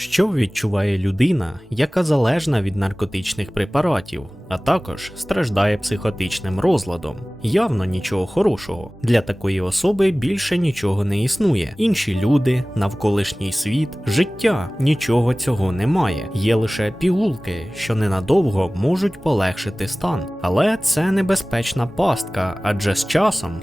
Що відчуває людина, яка залежна від наркотичних препаратів, а також страждає психотичним розладом? Явно нічого хорошого. Для такої особи більше нічого не існує. Інші люди, навколишній світ, життя нічого цього немає. Є лише пігулки, що ненадовго можуть полегшити стан. Але це небезпечна пастка, адже з часом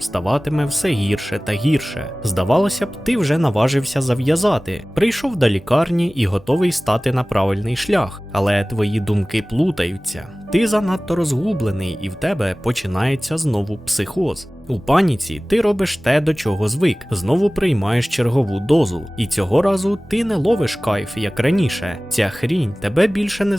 ставатиме все гірше та гірше. Здавалося б, ти вже наважився зав'язати, прийшов до лікарні і готовий стати на правильний шлях, але твої думки плутаються. Ти занадто розгублений, і в тебе починається знову психоз. У паніці ти робиш те, до чого звик, знову приймаєш чергову дозу, і цього разу ти не ловиш кайф, як раніше. Ця хрінь тебе більше не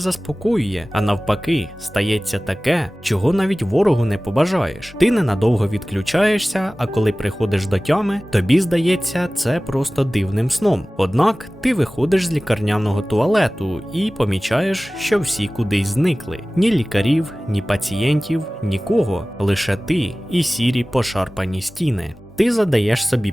заспокоює, а навпаки, стається таке, чого навіть ворогу не побажаєш. Ти ненадовго відключаєшся, а коли приходиш до тями, тобі здається це просто дивним сном. Однак ти виходиш з лікарняного туалету і помічаєш, що всі кудись зникли. Ні лікарів, ні пацієнтів, нікого, лише ти і сірі пошарпані стіни. Ти задаєш собі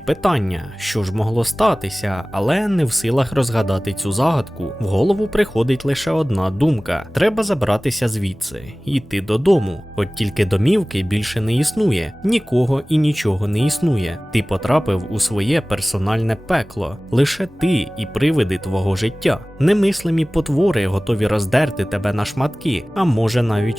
питання, що ж могло статися, але не в силах розгадати цю загадку. В голову приходить лише одна думка: треба забратися звідси, йти додому. От тільки домівки більше не існує, нікого і нічого не існує. Ти потрапив у своє персональне пекло, лише ти і привиди твого життя. Немислимі потвори готові роздерти тебе на шматки, а може навіть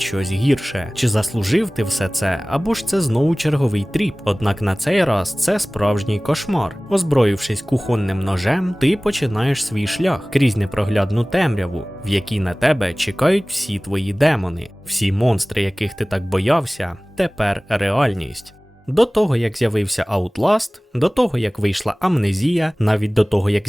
щось гірше. Чи заслужив ти все це, або ж це знову черговий тріп? Однак на цей раз це справжній кошмар. Озброївшись кухонним ножем, ти починаєш свій шлях крізь непроглядну темряву, в якій на тебе чекають всі твої демони, всі монстри, яких ти так боявся, тепер реальність. До того, як з'явився Outlast, до того, як вийшла Амнезія, навіть до того, як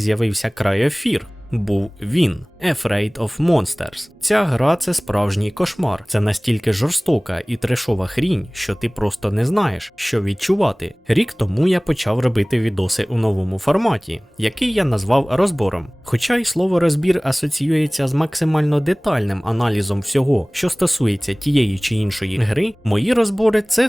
з'явився Крайофір, був він Afraid of Monsters. Ця гра це справжній кошмар. Це настільки жорстока і трешова хрінь, що ти просто не знаєш, що відчувати. Рік тому я почав робити відоси у новому форматі, який я назвав розбором. Хоча й слово розбір асоціюється з максимально детальним аналізом всього, що стосується тієї чи іншої гри, мої розбори це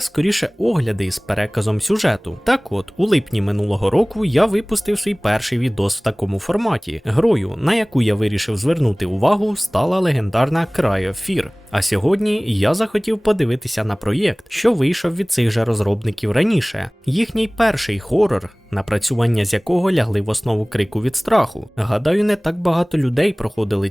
скоріше огляди з переказом сюжету. Так от, у липні минулого року я випустив свій перший відос в такому форматі. Грою, на яку я вирішив звернути увагу, стала легендарна Cryofear. А сьогодні я захотів подивитися на проєкт, що вийшов від цих же розробників раніше. Їхній перший хорор, напрацювання з якого лягли в основу крику від страху. Гадаю, не так багато людей проходили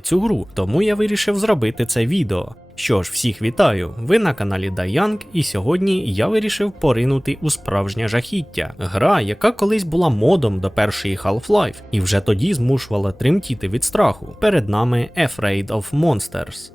цю гру, тому я вирішив зробити це відео. Що ж, всіх вітаю! Ви на каналі Дайянг, і сьогодні я вирішив поринути у справжнє жахіття. Гра, яка колись була модом до першої Half-Life, і вже тоді змушувала тремтіти від страху. Перед нами Afraid of Monsters.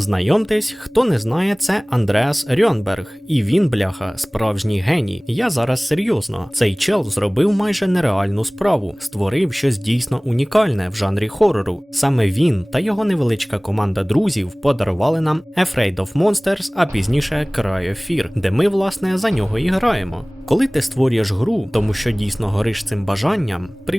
Знайомтесь, хто не знає, це Андреас Рьонберг, і він, бляха, справжній геній. Я зараз серйозно. Цей чел зробив майже нереальну справу, створив щось дійсно унікальне в жанрі хорору. Саме він та його невеличка команда друзів подарували нам Afraid of Monsters, а пізніше Cry of Fear, де ми, власне, за нього і граємо. Коли ти створюєш гру, тому що дійсно гориш цим бажанням, при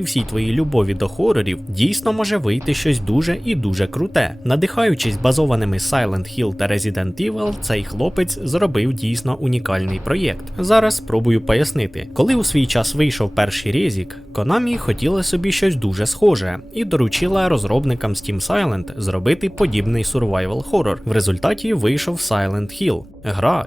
всій твоїй любові до хорорів, дійсно може вийти щось дуже і дуже круте. Надихаючись базованими Silent Hill та Resident Evil, цей хлопець зробив дійсно унікальний проєкт. Зараз спробую пояснити. Коли у свій час вийшов перший резік, Konami хотіла собі щось дуже схоже і доручила розробникам Steam Silent зробити подібний survival horror. В результаті вийшов Silent Hill. Гра,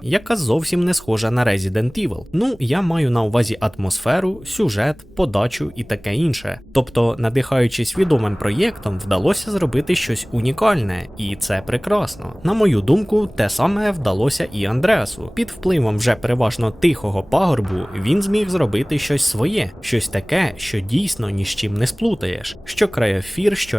яка зовсім не схожа на Resident Evil. Ну, я маю на увазі атмосферу, сюжет, подачу і таке інше. Тобто, надихаючись відомим проєктом, вдалося зробити щось унікальне, і це прекрасно. На мою думку, те саме вдалося і Андреасу. Під впливом вже переважно тихого пагорбу він зміг зробити щось своє, щось таке, що дійсно ні з чим не сплутаєш. Що Cryofear, що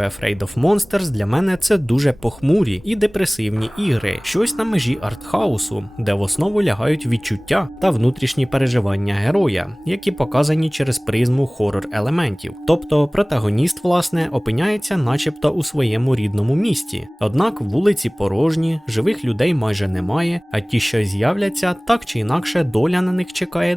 Afraid of Monsters для мене це дуже похмурі і депресивні ігри, щось на межі артхаусу де в основу лягають відчуття та внутрішні переживання героя, які показані через призму хорор елементів. Тобто протагоніст, власне, опиняється начебто у своєму рідному місті. Однак вулиці порожні, живих людей майже немає, а ті, що з'являться, так чи інакше доля на них чекає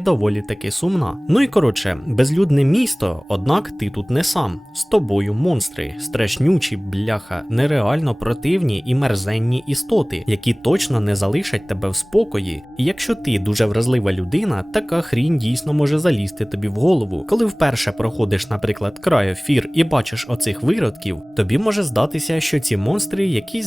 доволі таки сумна. Ну і коротше, безлюдне місто, однак ти тут не сам. З тобою монстри, страшнючі, бляха, нереально противні і мерзенні істоти, які точно не залишать тебе в спокої. І якщо ти дуже вразлива людина, така хрінь дійсно може залізти тобі в голову. Коли вперше проходиш, наприклад, край ефір і бачиш оцих виродків, тобі може здатися, що ці монстри якісь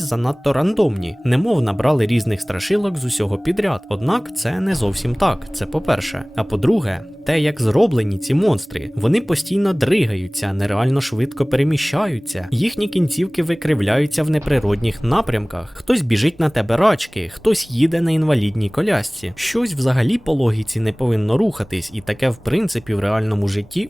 занадто рандомні, немов набрали різних страшилок з усього підряд. Однак це не зовсім так. Це по-перше. А по-друге, те, як зроблені ці монстри, вони постійно дригаються, нереально швидко переміщаються, їхні кінцівки викривляються в неприродних напрямках. Хтось біжить на тебе рачки, хтось їде на інвалідній колясці. Щось взагалі по логіці не повинно рухатись, і таке в принципі в реальному житті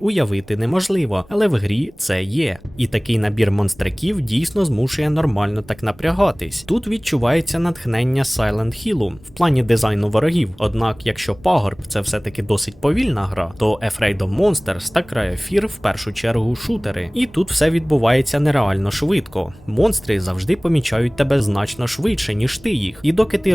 уявити неможливо, але в грі це є. І такий набір монстриків дійсно змушує нормально так напрягатись. Тут відчувається натхнення Silent Hill в плані дизайну ворогів. Однак, якщо пагорб це все-таки досить повільна гра, то Afraid of Monsters та Cryofear в першу чергу шутери. І тут все відбувається нереально швидко. Монстри завжди помічають тебе значно швидше, ніж ти їх. І доки ти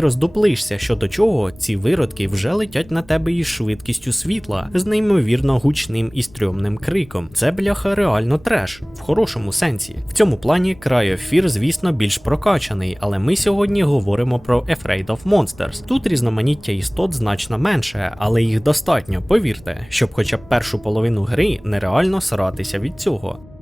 роздуплишся щодо чого, ці виродки вже летять на тебе із швидкістю світла, з неймовірно гучним і стрьомним криком. Це бляха реально треш, в хорошому сенсі. В цьому плані Cryofear, звісно, більш прокачаний, але ми сьогодні говоримо про Afraid of Monsters. Тут різноманіття істот значно менше, але їх достатньо, повірте, щоб хоча б першу половину гри нереально сратися від цього.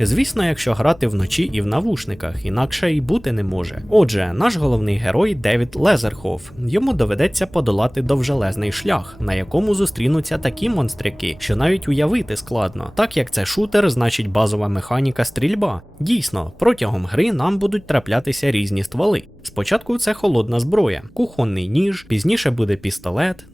Звісно, якщо грати вночі і в навушниках, інакше і бути не може. Отже, наш головний герой Девід Лезерхоф. Йому доведеться подолати довжелезний шлях, на якому зустрінуться такі монстряки, що навіть уявити складно. Так як це шутер, значить базова механіка стрільба. Дійсно, протягом гри нам будуть траплятися різні стволи. Спочатку це холодна зброя, кухонний ніж, пізніше буде пістолет,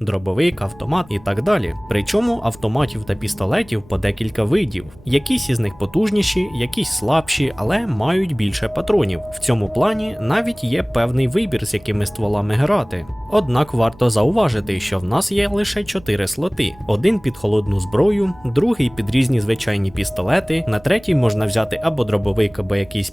дробовик, автомат і так далі. Причому автоматів та пістолетів по декілька видів. Якісь із них потужніші, якісь слабші, але мають більше патронів. В цьому плані навіть є певний вибір, з якими стволами грати. Однак варто зауважити, що в нас є лише 4 слоти: один під холодну зброю, другий під різні звичайні пістолети, на третій можна взяти або дробовик, або якийсь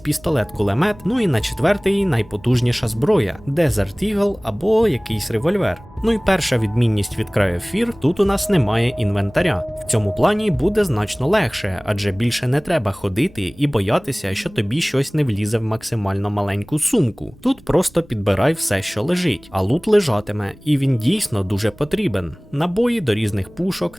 пістолет-кулемет, ну і на четвертий найпотужніша зброя Desert Eagle або якийсь револьвер. Ну і перша відмінність від краю фір тут у нас немає інвентаря. В цьому плані буде значно легше, адже більше не треба ходити і боятися, що тобі щось не влізе в максимально маленьку сумку. Тут просто підбирай все, що лежить, а лут лежатиме, і він дійсно дуже потрібен. Набої до різних пушок,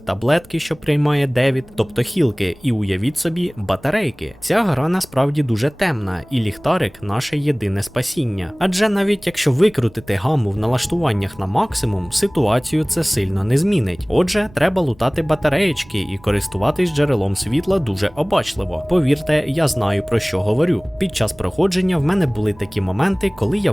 таблетки, що приймає Девід, тобто хілки, і уявіть собі, батарейки. Ця гра насправді дуже темна, і ліхтарик наше єдине спасіння. Адже навіть якщо викрутити гаму в налаштуваннях на максимум, ситуацію це сильно не змінить. Отже, треба лутати батареєчки і користуватись джерелом світла дуже обачливо. Повірте, я знаю про що говорю. Під час проходження в мене були такі моменти, коли я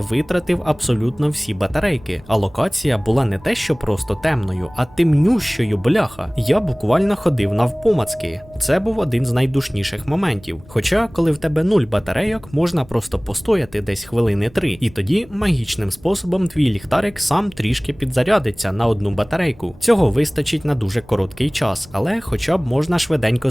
витратив абсолютно всі батарейки, а локація була не те, що просто темною, а темнющою бляха. Я буквально ходив навпомацки. Це був один з найдушніших моментів. Хоча, коли в тебе нуль батарейок, можна просто постояти десь хвилини три, і тоді магічним способом твій ліхтарик сам трішки підзарядиться на одну батарейку. Цього вистачить на дуже короткий час, але хоча б можна швиденько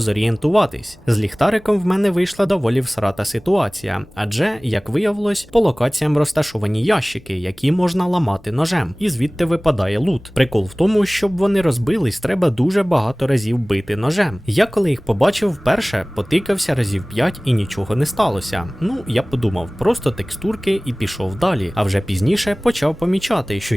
зорієнтуватись. З ліхтариком в мене вийшла доволі всрата ситуація, адже, як виявилось, по локаціям розташовані ящики, які можна ламати ножем, і звідти випадає лут. Прикол в тому, щоб вони розбились, треба дуже багато разів бити ножем. Я коли їх побачив вперше, потикався разів 5 і нічого не сталося. Ну, я подумав, просто текстурки і пішов далі. А вже пізніше почав помічати, що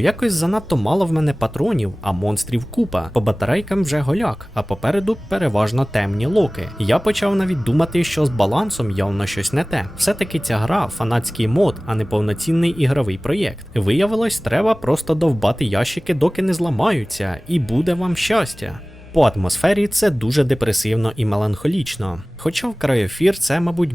якось занадто мало в мене патронів, а монстрів купа. По батарейкам вже голяк, а попереду переважно темні локи. Я почав навіть думати, що з балансом явно щось не те. Все-таки ця гра фанатський мод, а не повноцінний ігровий проєкт. Виявилось, треба просто довбати ящики, доки не зламаються, і буде вам щастя. По атмосфері це дуже депресивно і меланхолічно. Хоча в Крайофір це, мабуть,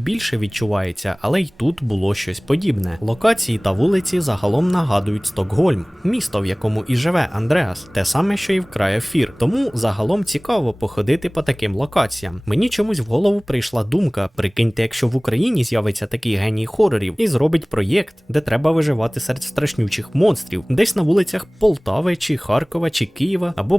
більше відчувається, але й тут було щось подібне. Локації та вулиці загалом нагадують Стокгольм, місто, в якому і живе Андреас, те саме, що і в Крайофір. Тому загалом цікаво походити по таким локаціям. Мені чомусь в голову прийшла думка: прикиньте, якщо в Україні з'явиться такий геній хорорів і зробить проєкт, де треба виживати серед страшнючих монстрів, десь на вулицях Полтави, чи Харкова, чи Києва або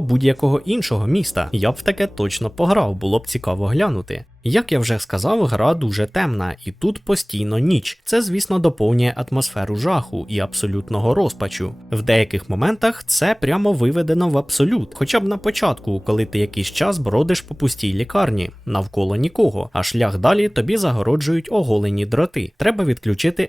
будь-якого іншого міста. Я б в таке точно пограв, було б цікаво глянути. Як я вже сказав, гра дуже темна, і тут постійно ніч. Це, звісно, доповнює атмосферу жаху і абсолютного розпачу. В деяких моментах це прямо виведено в абсолют, хоча б на початку, коли ти якийсь час бродиш по пустій лікарні, навколо нікого, а шлях далі тобі загороджують оголені дроти. Треба відключити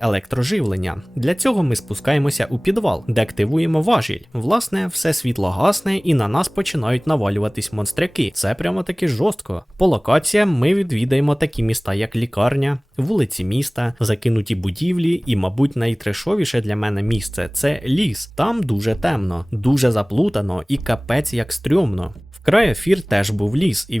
електроживлення. Для цього ми спускаємося у підвал, де активуємо важіль. Власне, все світло гасне і на нас починають навалюватись монстряки. Це прямо таки жорстко. По локаціям ми відвідаємо такі міста, як лікарня, вулиці міста, закинуті будівлі, і, мабуть, найтрешовіше для мене місце це ліс. Там дуже темно, дуже заплутано і капець як стрьомно. Вкрай ефір теж був ліс, і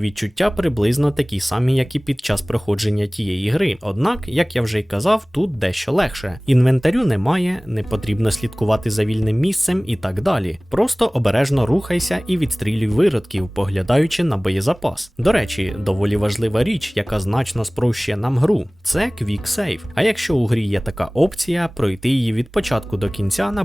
відчуття приблизно такі самі, як і під час проходження тієї гри. Однак, як я вже й казав, тут дещо легше. Інвентарю немає, не потрібно слідкувати за вільним місцем і так далі. Просто обережно рухайся і відстрілюй виродків, поглядаючи на боєзапас. До речі, доволі важлива річ, яка значно спрощує нам гру. Це Save. А якщо у грі є така опція, пройти її від початку до кінця на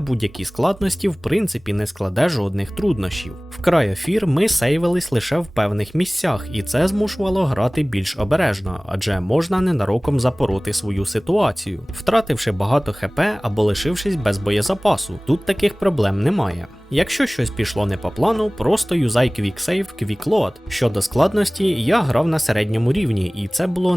будь-якій складності, в принципі, не складе жодних труднощів. Вкрай ефір ми сейвились лише в певних місцях, і це змушувало грати більш обережно, адже можна ненароком запороти свою ситуацію, втративши багато хп або лишившись без боєзапасу. Тут таких проблем немає. Якщо щось пішло не по плану, просто юзай Quick Save, Quick Load. Щодо складності, я грав на середньому рівні, і це було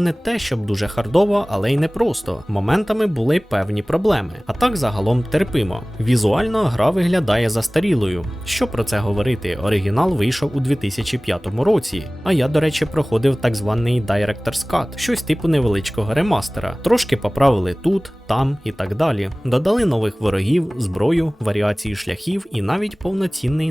не те, щоб дуже хардово, але й не просто. Моментами були певні проблеми, а так загалом терпимо. Візуально гра виглядає застарілою. Що про це говорити? Оригінал вийшов у 2005 році, а я, до речі, проходив так званий Director's Cut, щось типу невеличкого ремастера. Трошки поправили тут, там і так далі. Додали нових ворогів, зброю, варіації шляхів і навіть повноцінний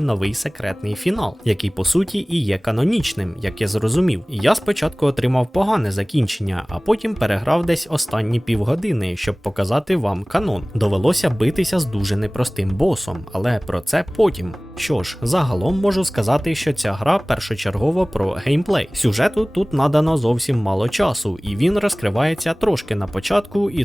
новий секретний фінал, який по суті і є канонічним, як я зрозумів. Я спочатку отримав погане закінчення, а потім переграв десь останні півгодини, щоб показати вам канон. Довелося битися з дуже непростим босом, але про це потім. Що ж, загалом можу сказати, що ця гра першочергово про геймплей. Сюжету тут надано зовсім мало часу, і він розкривається трошки на початку і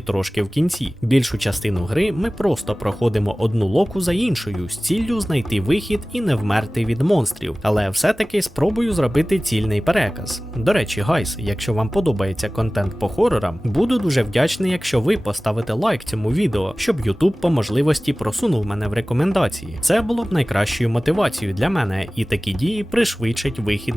трошки в кінці. Більшу частину гри ми просто проходимо одну локу за іншою з ціллю знайти вихід і не вмерти від монстрів, але все-таки спробую зробити цільний переказ. До речі, гайс, якщо вам подобається контент по хорорам, буду дуже вдячний, якщо ви поставите лайк цьому відео, щоб YouTube по можливості просунув мене в рекомендації. Це було б найкращою мотивацією для мене, і такі дії пришвидшать вихід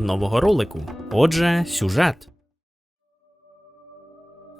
нового ролику. Отже, сюжет.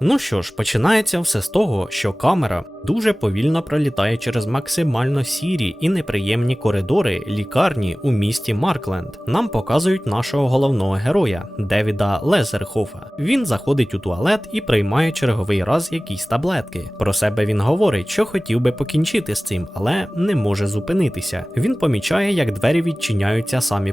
Ну що ж, починається все з того, що камера дуже повільно пролітає через максимально сірі і неприємні коридори лікарні у місті Маркленд. Нам показують нашого головного героя Девіда Лезерхофа. Він заходить у туалет і приймає черговий раз якісь таблетки. Про себе він говорить, що хотів би покінчити з цим, але не може зупинитися. Він помічає, як двері відчиняються самі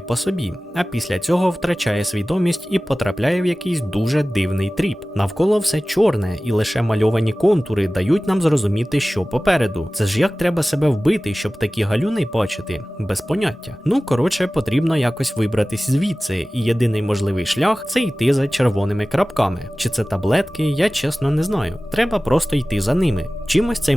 по собі, а після цього втрачає свідомість і потрапляє в якийсь дуже дивний тріп. Навколо все чорне, і лише мальовані контури дають нам зрозуміти, що попереду. Це ж як треба себе вбити, щоб такі галюни бачити, без поняття. Ну коротше, потрібно якось вибратись звідси, і єдиний можливий шлях це йти за червоними крапками. Чи це таблетки, я чесно не знаю. Треба просто йти за ними. Чимось цей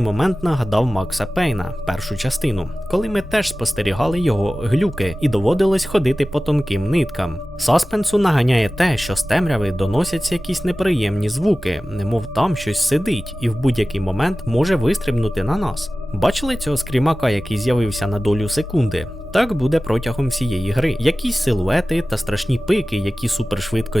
момент нагадав Макса Пейна, першу частину, коли ми теж спостерігали його глюки і доводилось ходити по тонким ниткам. Саспенсу наганяє те, що з темряви доносяться якісь неприємні звуки, немов там щось сидить, і в будь-який момент може вистрибнути на нас. Бачили цього скрімака, який з'явився на долю секунди? Так буде протягом всієї гри. Якісь силуети та страшні пики, які супершвидко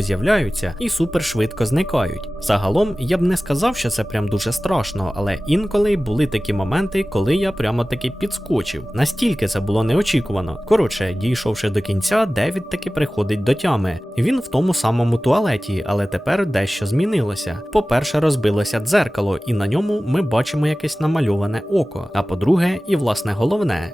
з'являються і супершвидко зникають. Загалом я б не сказав, що це прям дуже страшно, але інколи були такі моменти, коли я прямо таки підскочив. Настільки це було неочікувано. Коротше, дійшовши до кінця, Девід таки приходить до тями. Він в тому самому туалеті, але тепер дещо змінилося. По-перше, розбилося дзеркало, і на ньому ми бачимо якесь намальоване око. А по-друге, і власне головне,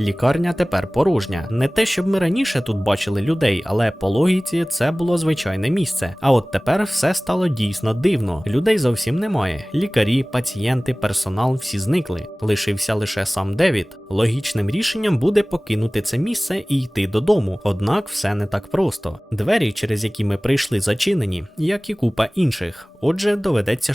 лікарня тепер порожня. Не те, щоб ми раніше тут бачили людей, але по логіці це було звичайне місце. А от тепер все стало дійсно дивно. Людей зовсім немає. Лікарі, пацієнти, персонал всі зникли. Лишився лише сам Девід. Логічним рішенням буде покинути це місце і йти додому. Однак все не так просто. Двері, через які ми прийшли, зачинені, як і купа інших. Отже, доведеться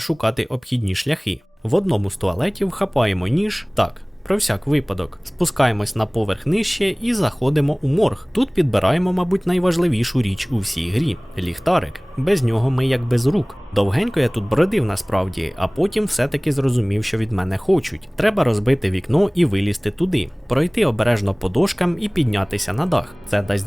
шукати обхідні шляхи. В одному з туалетів хапаємо ніж. Так, про всяк випадок. Спускаємось на поверх нижче і заходимо у морг. Тут підбираємо, мабуть, найважливішу річ у всій грі ліхтарик. Без нього ми як без рук. Довгенько я тут бродив насправді, а потім все-таки зрозумів, що від мене хочуть. Треба розбити вікно і вилізти туди, пройти обережно по дошкам і піднятися на дах. Це дасть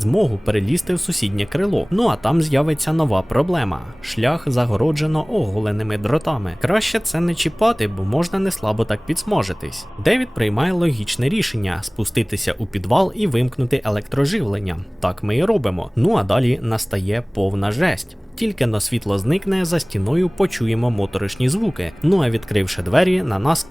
змогу перелізти в сусіднє крило. Ну а там з'явиться нова проблема: шлях загороджено оголеними дротами. Краще це не чіпати, бо можна не слабо так підсмажитись. Девід приймає логічне рішення спуститися у підвал і вимкнути електроживлення. Так ми і робимо. Ну а далі настає повна жесть. Тільки но світло зникне, за стіною почуємо моторошні звуки. Ну а відкривши двері, на нас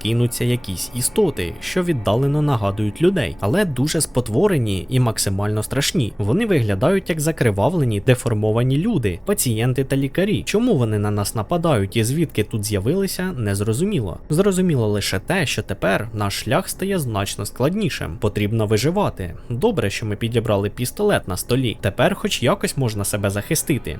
кинуться якісь істоти, що віддалено нагадують людей, але дуже спотворені і максимально страшні. Вони виглядають як закривавлені, деформовані люди, пацієнти та лікарі. Чому вони на нас нападають і звідки тут з'явилися, не зрозуміло. Зрозуміло лише те, що тепер наш шлях стає значно складнішим. Потрібно виживати. Добре, що ми підібрали пістолет на столі. Тепер, хоч якось можна себе захистити.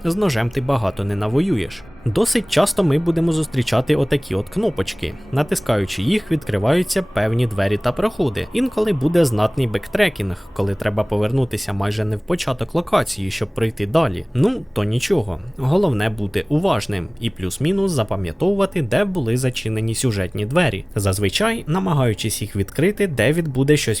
З ножем ти багато не навоюєш. Досить часто ми будемо зустрічати отакі от кнопочки. Натискаючи їх, відкриваються певні двері та проходи. Інколи буде знатний бектрекінг, коли треба повернутися майже не в початок локації, щоб пройти далі. Ну, то нічого. Головне бути уважним і плюс-мінус запам'ятовувати, де були зачинені сюжетні двері. Зазвичай, намагаючись їх відкрити, Девід буде щось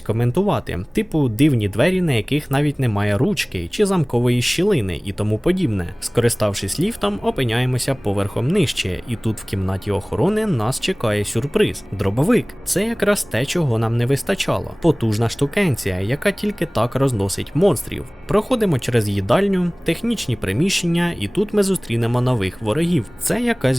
коментувати, типу дивні двері, на яких навіть немає ручки чи замкової щілини і тому подібне. Скориставшись ліфтом, опиняємося поверхом нижче, і тут в кімнаті охорони нас чекає сюрприз. Дробовик це якраз те, чого нам не вистачало. Потужна штукенція, яка тільки так розносить монстрів. Проходимо через їдальню, технічні приміщення, і тут ми зустрінемо нових ворогів. Це якась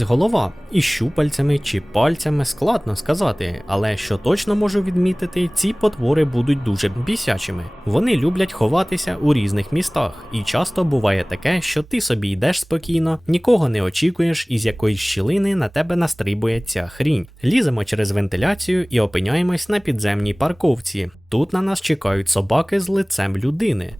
голова, із щупальцями чи пальцями складно сказати, але що точно можу відмітити, ці потвори будуть дуже бісячими. Вони люблять ховатися у різних містах, і часто буває таке, що ти собі йдеш спокійно, нікого не очікуєш, і з якоїсь щілини на тебе настрибує ця хрінь. Ліземо через вентиляцію і опиняємось на підземній парковці. Тут на нас чекають собаки з лицем людини.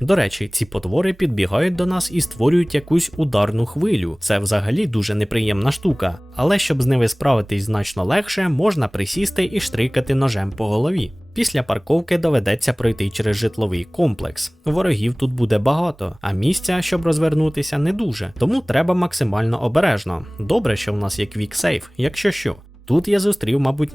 До речі, ці потвори підбігають до нас і створюють якусь ударну хвилю. Це взагалі дуже неприємна штука. Але щоб з ними справитись значно легше, можна присісти і штрикати ножем по голові. Після парковки доведеться пройти через житловий комплекс. Ворогів тут буде багато, а місця, щоб розвернутися, не дуже, тому треба максимально обережно. Добре, що в нас є квіксейф, якщо що. Тут я зустрів, мабуть,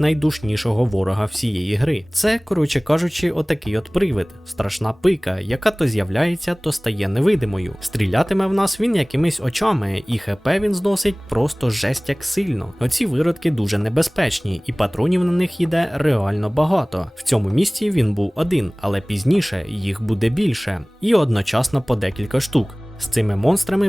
найдушнішого ворога всієї гри. Це, коротше кажучи, отакий от привид, страшна пика, яка то з'являється, то стає невидимою. Стрілятиме в нас він якимись очами, і ХП він зносить просто жесть як сильно. Оці виродки дуже небезпечні, і патронів на них йде реально багато. В цьому місці він був один, але пізніше їх буде більше, і одночасно по декілька штук. З цими монстрами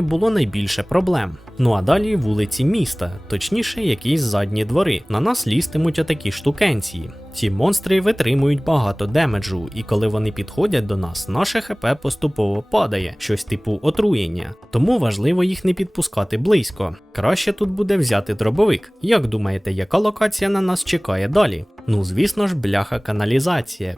було найбільше проблем. Ну а далі вулиці міста, точніше, якісь задні двори. На нас лістимуть отакі штукенції. Ці монстри витримують багато демеджу, і коли вони підходять до нас, наше ХП поступово падає, щось типу отруєння. Тому важливо їх не підпускати близько. Краще тут буде взяти дробовик. Як думаєте, яка локація на нас чекає далі? Ну звісно ж, бляха каналізація,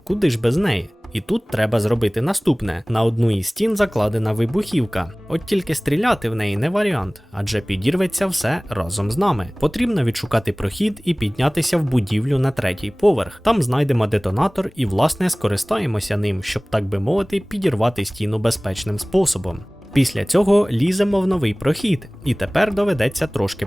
куди ж без неї? І тут треба зробити наступне: на одну із стін закладена вибухівка. От тільки стріляти в неї не варіант, адже підірветься все разом з нами. Потрібно відшукати прохід і піднятися в будівлю на третій поверх. Там знайдемо детонатор і, власне, скористаємося ним, щоб так би мовити, підірвати стіну безпечним способом. Після цього ліземо в новий прохід, і тепер доведеться трошки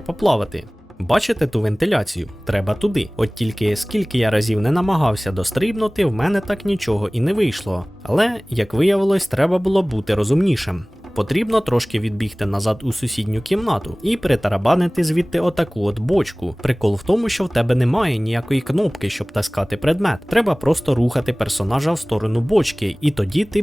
поплавати. Бачите ту вентиляцію? Треба туди. От тільки скільки я разів не намагався дострибнути, в мене так нічого і не вийшло. Але, як виявилось, треба було бути розумнішим. Потрібно трошки відбігти назад у сусідню кімнату і притарабанити звідти отаку от бочку. Прикол в тому, що в тебе немає ніякої кнопки, щоб таскати предмет. Треба просто рухати персонажа в сторону бочки, і тоді ти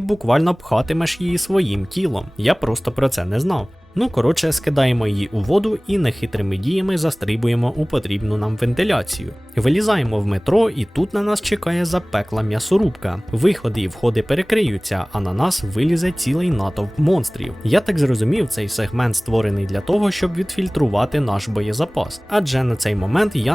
буквально пхатимеш її своїм тілом. Я просто про це не знав. Ну, коротше, скидаємо її у воду і нехитрими діями застрибуємо у потрібну нам вентиляцію. Вилізаємо в метро, і тут на нас чекає запекла м'ясорубка. Виходи і входи перекриються, а на нас вилізе цілий натовп монстрів. Я так зрозумів, цей сегмент створений для того, щоб відфільтрувати наш боєзапас. Адже на цей момент я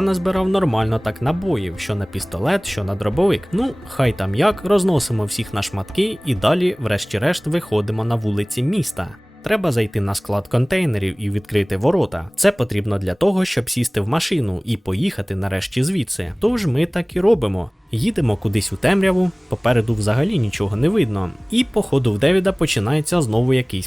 назбирав нормально так набоїв, що на пістолет, що на дробовик. Ну, хай там як, розносимо всіх на шматки і далі, врешті-решт, виходимо на вулиці міста. Треба зайти на склад контейнерів і відкрити ворота. Це потрібно для того, щоб сісти в машину і поїхати нарешті звідси. Тож ми так і робимо. Їдемо кудись у темряву, попереду взагалі нічого не видно. І по ходу в Девіда починається знову якийсь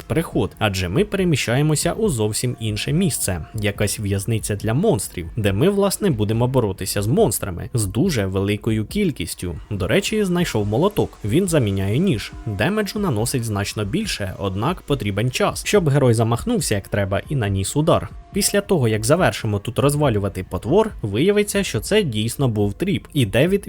переход, адже ми переміщаємося у зовсім інше місце, якась в'язниця для монстрів, де ми, власне, будемо боротися з монстрами з дуже великою кількістю. До речі, знайшов молоток. Він заміняє ніж. Демеджу наносить значно більше, однак потрібен час, щоб герой замахнувся як треба і наніс удар. Після того, як завершимо тут розвалювати потвор, виявиться, що це дійсно був тріп, і Девід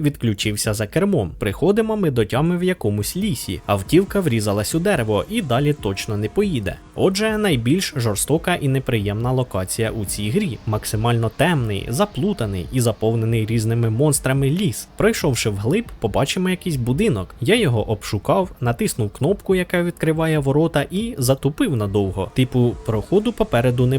відключився за кермом. Приходимо ми до тями в якомусь лісі, автівка врізалась у дерево і далі точно не поїде. Отже, найбільш жорстока і неприємна локація у цій грі. Максимально темний, заплутаний і заповнений різними монстрами ліс. Пройшовши вглиб, побачимо якийсь будинок. Я його обшукав, натиснув кнопку, яка відкриває ворота, і затупив надовго. Типу, проходу попереду не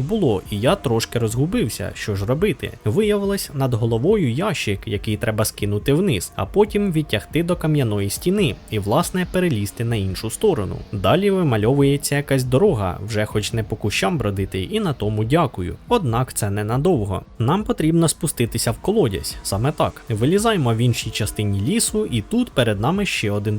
було, і я трошки розгубився, що ж робити. Виявилось над головою ящик, який треба скинути вниз, а потім відтягти до кам'яної стіни і, власне, перелізти на іншу сторону. Далі вимальовується якась дорога, вже хоч не по кущам бродити, і на тому дякую. Однак це ненадовго. Нам потрібно спуститися в колодязь, саме так. Вилізаємо в іншій частині лісу, і тут перед нами ще один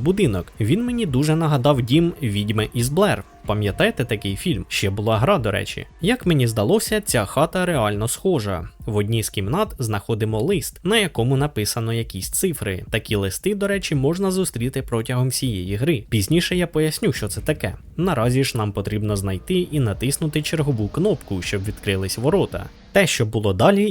будинок. Він мені дуже нагадав дім відьми із Блер. Пам'ятаєте такий фільм? Ще була гра, до речі. Як мені здалося, ця хата реально схожа. В одній з кімнат знаходимо лист, на якому написано якісь цифри. Такі листи, до речі, можна зустріти протягом всієї гри. Пізніше я поясню, що це таке. Наразі ж нам потрібно знайти і натиснути чергову кнопку, щоб відкрились ворота. Те, що було далі,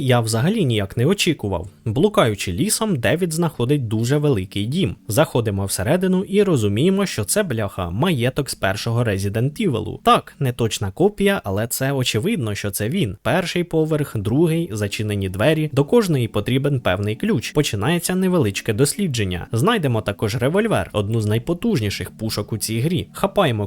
я взагалі ніяк не очікував. Блукаючи лісом, Девід знаходить дуже великий дім. Заходимо всередину і розуміємо, що це бляха маєток з першого Resident Evil. Так, не точна копія, але це очевидно, що це він. Перший поверх, другий, зачинені двері. До кожної потрібен певний ключ. Починається невеличке дослідження. Знайдемо також револьвер, одну з найпотужніших пушок у цій грі. Хапаємо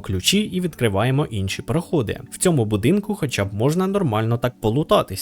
ключі і відкриваємо інші проходи. В цьому будинку, хоча б можна нормально так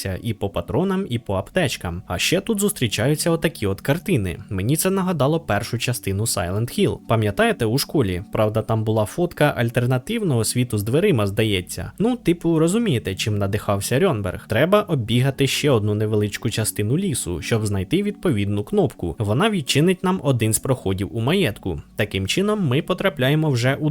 полутатися і по патронам, і по аптечкам. А ще тут зустрічаються отакі от картини. Мені це нагадало першу частину Silent Hill. Пам'ятаєте у школі? Правда, там була фотка альтернативного світу з дверима, здається. Ну, типу, розумієте, чим надихався Рьонберг. Треба оббігати ще одну невеличку частину лісу, щоб знайти відповідну кнопку. Вона відчинить нам один з проходів у маєтку. Таким чином, ми потрапляємо вже у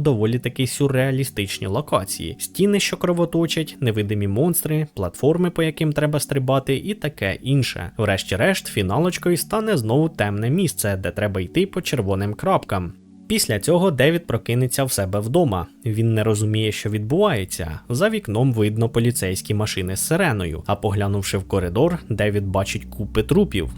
доволі таки сюрреалістичні локації: стіни, що кровоточать, невидимі монстри, платформи, по яким треба стрибати, і таке інше. Врешті-решт, фіналочкою стане знову темне місце, де треба йти по червоним крапкам. Після цього Девід прокинеться в себе вдома. Він не розуміє, що відбувається. За вікном видно поліцейські машини з сиреною. А поглянувши в коридор, Девід бачить купи трупів,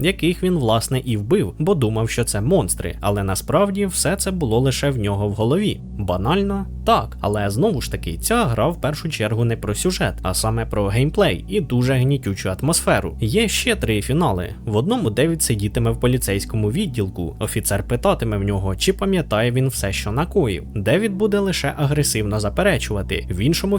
яких він власне і вбив, бо думав, що це монстри. Але насправді все це було лише в нього в голові. Банально так, але знову ж таки, ця гра в першу чергу не про сюжет, а саме про геймплей і дуже гнітючу атмосферу. Є ще три фінали. В одному Девід сидітиме в поліцейському відділку. Офіцер питатиме в нього, чи пам'ятає він все, що накоїв. Девід буде лише агресивно заперечувати. В іншому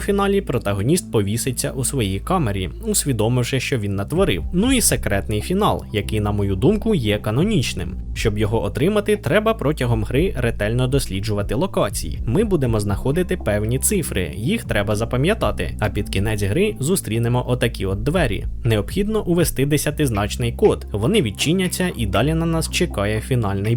фіналі протагоніст повіситься у своїй камері, усвідомивши, що він натворив. Ну і секретний фінал, який, на мою думку, є канонічним. Щоб його отримати, треба протягом гри ретельно досліджувати локації. Ми будемо знаходити певні цифри, їх треба запам'ятати. А під кінець гри зустрінемо отакі от двері. Необхідно увести десятизначний код. Вони відчиняться і далі на нас чекає фінальний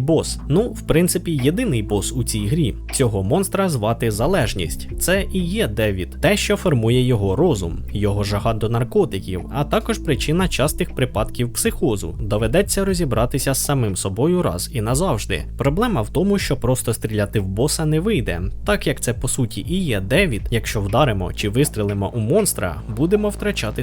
бос. Ну, в принципі, єдиний бос у цій грі. Цього монстра звати залежність. Це і є Девід, те, що формує його розум, його жага до наркотиків, а також причина частих припадків психозу. Доведеться розібратися з самим собою раз і назавжди. Проблема в тому, що просто стріляти в боса не вийде, так як це по суті і є Девід. Якщо вдаримо чи вистрелимо у монстра, будемо втрачати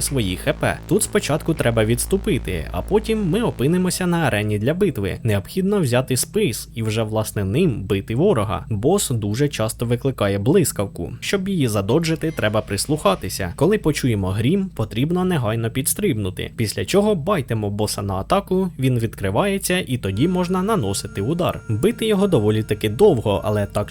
свої ХП. Тут спочатку треба відступити, а потім ми опинимося на арені для битви. Необхідно взяти спис і вже власне ним бити ворога. Бос дуже часто викликає блискавку. Щоб її задоджити, треба прислухатися. Коли почуємо грім, потрібно негайно підстрибнути. Після чого байтемо боса на атаку, він відкривається і тоді можна наносити удар. Бити його доволі таки довго, але так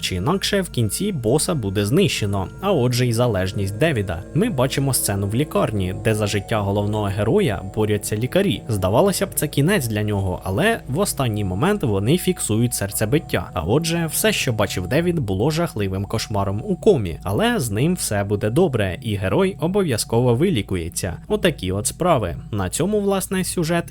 чи інакше в кінці боса буде знищено. А отже, й залежність Девіда. Ми бачимо сцену в лікарні, де за життя головного героя борються лікарі. Здавалося б, це кінець для нього, але в останній момент вони фіксують серцебиття. А отже, все, що бачив Девід, було жахливим кошмаром у комі, але з ним все буде добре, і герой обов'язково вилікується. Отакі от справи. На цьому, власне, сюжет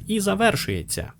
і завершується.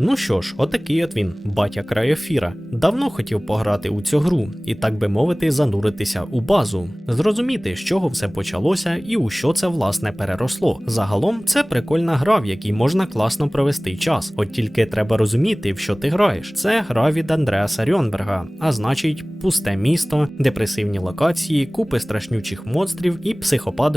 Ну що ж, отакий от він, батя Крайофіра. Давно хотів пограти у цю гру і, так би мовити, зануритися у базу, зрозуміти, з чого все почалося і у що це власне переросло. Загалом це прикольна гра, в якій можна класно провести час. От тільки треба розуміти, в що ти граєш. Це гра від Андреаса Рьонберга, а значить, пусте місто, депресивні локації, купи страшнючих монстрів і психопат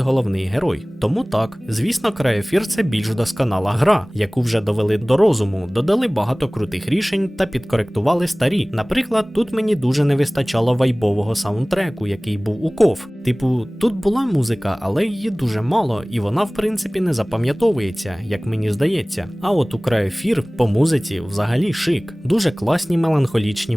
головний герой. Тому так, звісно, Краєфір це більш досконала гра, яку вже довели до розуму, додали багато крутих рішень та підкоректували старі. Наприклад, тут мені дуже не вистачало вайбового саундтреку, який був у ков. Типу, тут була музика, але її дуже мало, і вона, в принципі, не запам'ятовується, як мені здається. А от у Краєфір по музиці взагалі шик. Дуже класні меланхолічні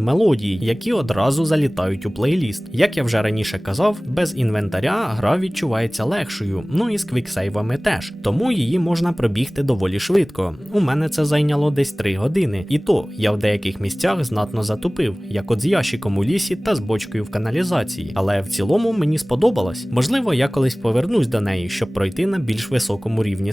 мелодії, які одразу залітають у плейліст. Як я вже раніше казав, без інвентаря гра відчувається легшою, ну і з квіксейвами теж, тому її можна пробігти доволі швидко. У мене це зайняло десь 3 години, і то я в деяких місцях знатно затупив, як от з ящиком у лісі та з бочкою в каналізації. Але в цілому мені сподобалось. Можливо, я колись повернусь до неї, щоб пройти на більш високому рівні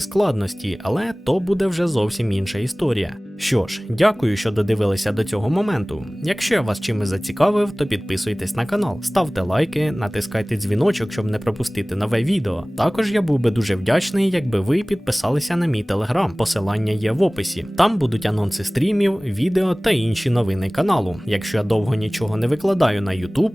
складності, але то буде вже зовсім інша історія. Що ж, дякую, що додивилися до цього моменту. Якщо я вас чимось зацікавив, то підписуйтесь на канал, ставте лайки, натискайте дзвіночок, щоб не пропустити нове відео. Також я був би дуже вдячний, якби ви підписалися на мій телеграм. Посилання є в описі. Там будуть анонси стрімів, відео та інші новини каналу. Якщо я довго нічого не викладаю на YouTube,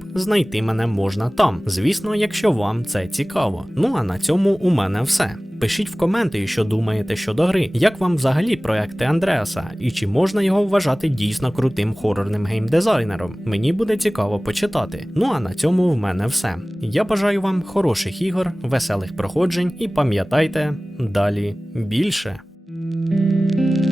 знайти мене можна там. Звісно, якщо вам це цікаво. Ну а на цьому у мене все. Пишіть в коменти, що думаєте щодо гри, як вам взагалі проекти Андреаса, і чи можна його вважати дійсно крутим хорорним геймдизайнером. Мені буде цікаво почитати. Ну а на цьому в мене все. Я бажаю вам хороших ігор, веселих проходжень і пам'ятайте далі більше.